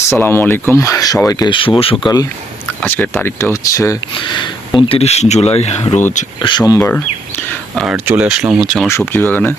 আসসালামু আলাইকুম। সবাইকে শুভ সকাল। আজকের তারিখটা হচ্ছে উনতিরিশ জুলাই, রোজ সোমবার। আর চলে আসলাম হচ্ছে আমার সবজি বাগানে।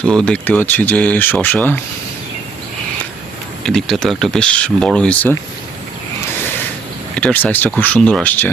তো দেখতে পাচ্ছি যে শশা, এদিকটা তো একটা বেশ বড় হয়েছে। এটার সাইজটা খুব সুন্দর আসছে।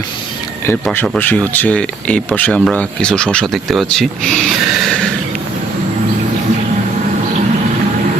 এর পাশাপাশি হচ্ছে এই পাশে আমরা কিছু শশা দেখতে পাচ্ছি।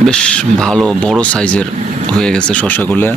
বেশ ভালো, বড় সাইজের হয়ে গেছে শশাগুলো।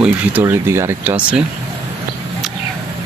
ওই ভিতরের দিকে আরেকটা আছে।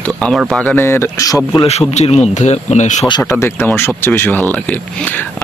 তো আমার বাগানের সবগুলো সবজির মধ্যে মানে শশাটা দেখতে আমার সবচেয়ে বেশি ভালো লাগে।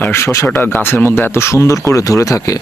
আর শশাটা গাছের মধ্যে এত সুন্দর করে ধরে থাকে,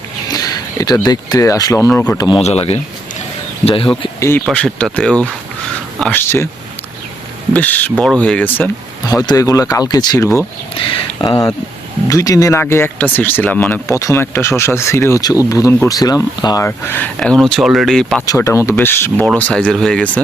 এটা দেখতে আসলে অন্যরকম একটা মজা লাগে। যাই হোক, এই পাশেরটাতেও আসছে। বেশ বড় হয়ে গেছে। হয়তো এগুলো কালকে ছিড়বো। দুই, তিন দিন আগে একটা ছিঁড়ছিলাম মানে প্রথম একটা শশা ছিঁড়ে হচ্ছে উদ্বোধন করছিলাম, আর এখন হচ্ছে অলরেডি পাঁচ, ছয়টার মতো বেশ বড় সাইজের হয়ে গেছে,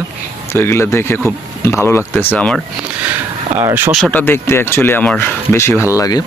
তো এগুলো দেখে খুব ভালো লাগতেছে আমার। আর শশাটা দেখতে অ্যাকচুয়ালি আমার বেশি ভালো লাগে।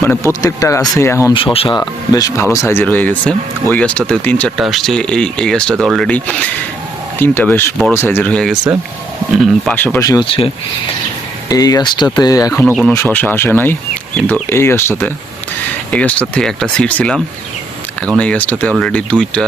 মানে প্রত্যেকটা গাছে এখন শশা বেশ ভালো সাইজের হয়ে গেছে। ওই গাছটাতেও তিন, চারটা আসছে, এই এই গাছটাতে অলরেডি তিনটা বেশ বড় সাইজের হয়ে গেছে। পাশাপাশি হচ্ছে এই গাছটাতে এখনও কোনো শশা আসে নাই। কিন্তু এই গাছটাতে, এই গাছটার থেকে একটা সিট ছিলাম। এখন এই গাছটাতে অলরেডি দুইটা,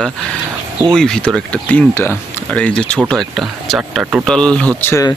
ওই ভিতরে একটা তিনটা, আর এই যে ছোট একটা, চারটা। টোটাল হচ্ছে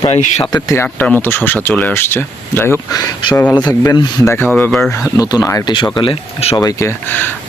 প্রায় সাতের থেকে আটটার মতো শশা চলে আসছে। যাই হোক, সবাই ভালো থাকবেন। দেখা হবে আবার নতুন আরেকটি সকালে। সবাইকে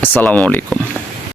আসসালামু আলাইকুম।